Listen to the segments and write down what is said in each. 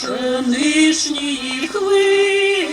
пшеничній хвилі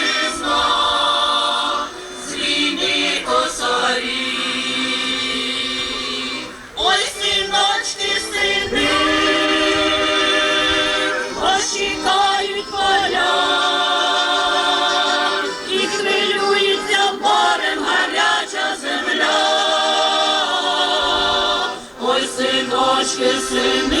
синочки,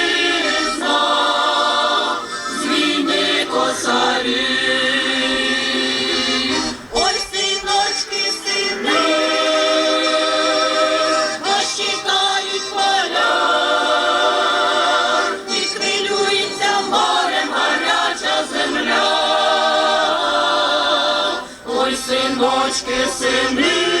синочки, сини,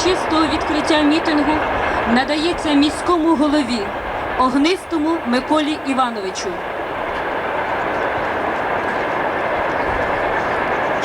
урочистого відкриття мітингу надається міському голові Огнистому Миколі Івановичу.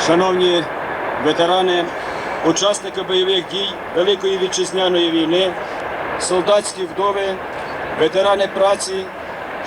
Шановні ветерани, учасники бойових дій Великої вітчизняної війни, солдатські вдови, ветерани праці,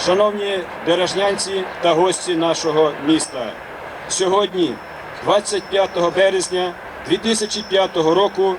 шановні дорожнянці та гості нашого міста. Сьогодні, 25 березня 2005 року,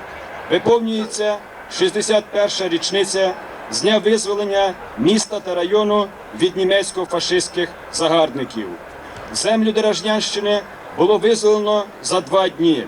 виповнюється 61 річниця з дня визволення міста та району від німецько-фашистських загарбників. Землю Дорожнянщини було визволено за два дні.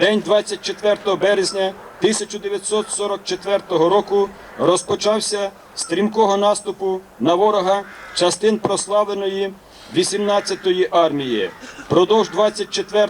День 24 березня 1944 року розпочався стрімкого наступу на ворога частин прославленої 18-ї армії. Продовж 24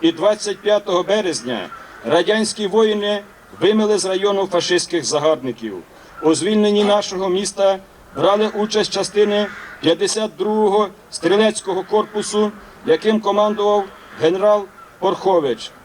і 25 березня радянські воїни вимили з району фашистських загарбників. У звільненні нашого міста брали участь частини 52-го стрілецького корпусу, яким командував генерал Порхович.